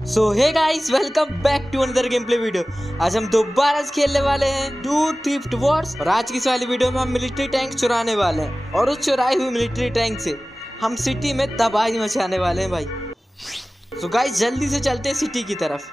So hey guys welcome back to another game play video आज हम दोबारा से खेलने वाले हैं टू थ्रिफ्ट वॉर्स और आज की इस वाली वीडियो में हम मिलिट्री टैंक चुराने वाले हैं। और उस चुराई हुई मिलिट्री टैंक से हम सिटी में तबाही मचाने वाले हैं भाई। सो so गाइस जल्दी से चलते हैं सिटी की तरफ़।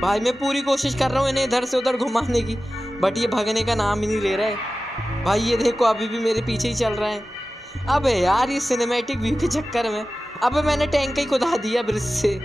भाई, मैं पूरी कोशिश कर रहा हूँ इन्हें इधर से उधर घुमाने की बट ये भगने का नाम ही नहीं ले रहा। है भाई, ये देखो, अभी भी मेरे पीछे ही चल रहा है। अबे यार, ये सिनेमैटिक व्यू के चक्कर में। अबे मैंने टैंक ही खुदा दिया ब्रिज से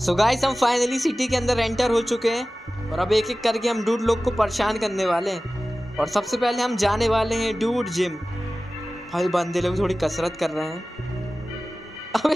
सो गाइस हम फाइनली सिटी के अंदर एंटर हो चुके हैं और अब एक एक करके हम डूड लोग को परेशान करने वाले हैं। और सबसे पहले हम जाने वाले हैं डूड जिम भाई, बंदे लोग थोड़ी कसरत कर रहे हैं। अबे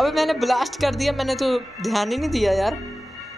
अबे मैंने ब्लास्ट कर दिया, मैंने तो ध्यान ही नहीं दिया यार।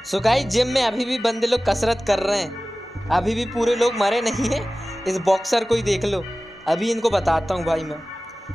सो गाइस जिम में अभी भी बंदे लोग कसरत कर रहे हैं। अभी भी पूरे लोग मरे नहीं हैं। इस बॉक्सर को ही देख लो। अभी इनको बताता हूँ भाई मैं।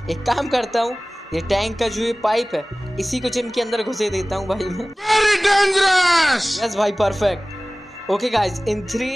एक काम करता हूँ ये टैंक का जो ये पाइप है इसी को जिम के अंदर घुसे देता हूँ भाई मैं। Very dangerous! यस भाई perfect okay guys in three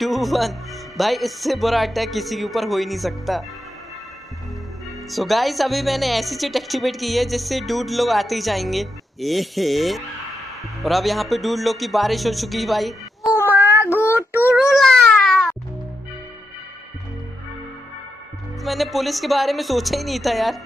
two one भाई इससे बुरा अटैक किसी के ऊपर हो ही नहीं सकता। सो so गाइस अभी मैंने ऐसी चिट एक्टिवेट की है जिससे डूड लोग आते ही जाएँगे। और अब यहाँ पे डूड लोग की बारिश हो चुकी है भाई। मैंने पुलिस के बारे में सोचा ही नहीं था यार।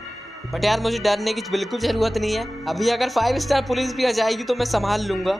बट यार, मुझे डरने की बिल्कुल ज़रूरत नहीं है। अभी अगर फाइव स्टार पुलिस भी आ जाएगी तो मैं संभाल लूँगा,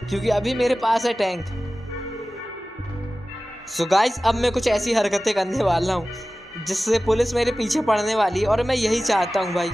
क्योंकि अभी मेरे पास है टैंक सो so गाइस अब मैं कुछ ऐसी हरकतें करने वाला हूँ, जिससे पुलिस मेरे पीछे पड़ने वाली है, और मैं यही चाहता हूँ भाई।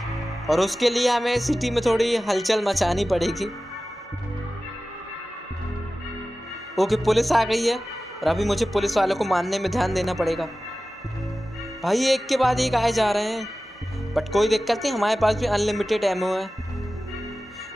और उसके लिए हमें सिटी में थोड़ी हलचल मचानी पड़ेगी। ओके पुलिस आ गई है, और अभी मुझे पुलिस वालों को मानने में ध्यान देना पड़ेगा। भाई, एक के बाद एक आए जा रहे हैं। बट कोई दिक्कत नहीं, हमारे पास भी अनलिमिटेड एमओ है।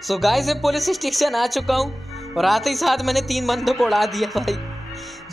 सो so गाइस मैं पुलिस स्टेशन आ चुका हूँ और आते ही साथ मैंने तीन बंदों को उड़ा दिया भाई।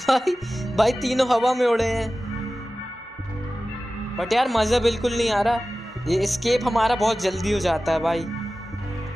भाई भाई, तीनों हवा में उड़े हैं। बट यार, मज़ा बिल्कुल नहीं आ रहा। ये स्केप हमारा बहुत जल्दी हो जाता है भाई।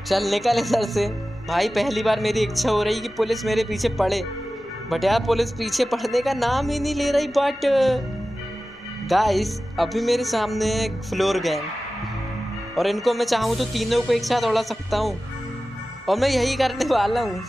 चल निकल इधर से। भाई, पहली बार मेरी इच्छा हो रही कि पुलिस मेरे पीछे पड़े। बट यार, पुलिस पीछे पड़ने का नाम ही नहीं ले रही बट गाइस अभी मेरे सामने एक फ्लोर गैंग और इनको मैं चाहूँ तो तीनों को एक साथ उड़ा सकता हूँ और मैं यही करने वाला हूँ।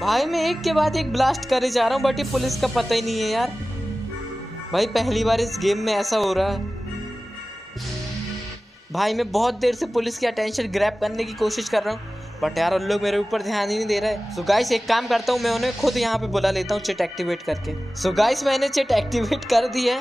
भाई, मैं एक के बाद एक ब्लास्ट करे जा रहा हूँ बट ये पुलिस का पता ही नहीं है यार। भाई, पहली बार इस गेम में ऐसा हो रहा है। भाई, मैं बहुत देर से पुलिस की अटेंशन ग्रैप करने की कोशिश कर रहा हूँ। बट यार, उन लोग मेरे ऊपर ध्यान ही नहीं दे रहे। सो गाइस एक काम करता हूँ, मैं उन्हें खुद यहाँ पे बुला लेता हूँ चिट एक्टिवेट करके। सो गाइस मैंने चिट एक्टिवेट कर दी है,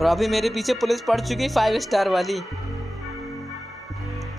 और अभी मेरे पीछे पुलिस पड़ चुकी है फाइव स्टार वाली।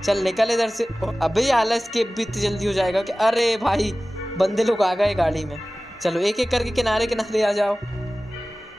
चल, निकल इधर से। अभी आला स्केप भी इतनी जल्दी हो जाएगा कि अरे भाई, बंदे लोग आ गए गाड़ी में। चलो एक एक करके किनारे किनारे आ जाओ।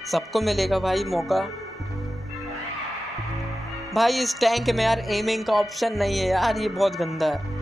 सबको मिलेगा भाई मौका। भाई, इस टैंक में यार एमिंग का ऑप्शन नहीं है यार, ये बहुत गंदा है।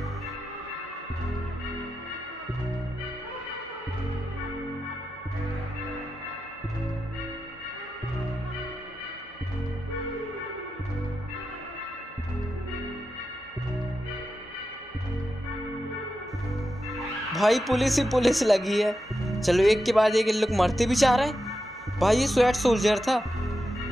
भाई पुलिस ही पुलिस लगी है। चलो एक के बाद एक लोग मरते भी चाह रहे हैं। भाई ये स्वेट सोल्जर था।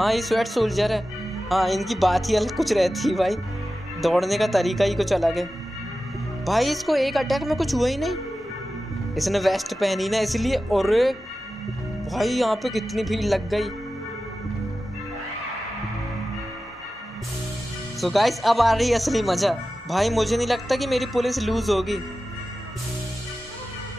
हाँ ये स्वेट सोल्जर है। हाँ इनकी बात ही अलग कुछ रहती है भाई। दौड़ने का तरीका ही कुछ अलग है। भाई इसको एक अटैक में कुछ हुआ ही नहीं। इसने वेस्ट पहनी ना, इसलिए और भाई यहाँ पे कितनी भीड़ लग गई। सो so गाइस अब आ रही असली मज़ा। भाई मुझे नहीं लगता कि मेरी पुलिस लूज होगी।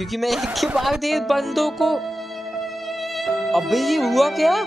क्योंकि मैं एक के बाद एक बंदों को अबे, ये हुआ क्या?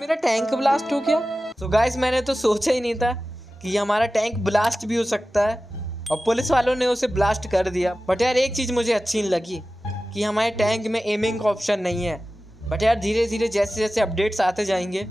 मेरा टैंक ब्लास्ट हो गया। तो गाइस मैंने तो सोचा ही नहीं था कि हमारा टैंक ब्लास्ट भी हो सकता है। और पुलिस वालों ने उसे ब्लास्ट कर दिया। बट यार, एक चीज़ मुझे अच्छी नहीं लगी कि हमारे टैंक में एमिंग का ऑप्शन नहीं है। बट यार धीरे धीरे जैसे जैसे अपडेट्स आते जाएँगे,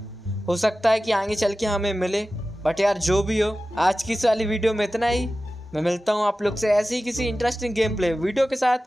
हो सकता है कि आगे चल के हमें मिले। बट यार, जो भी हो, आज की इस वाली वीडियो में इतना ही। मैं मिलता हूँ आप लोग से ऐसे ही किसी इंटरेस्टिंग गेम प्ले वीडियो के साथ।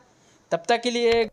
तब तक के लिए